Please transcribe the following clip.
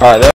All right.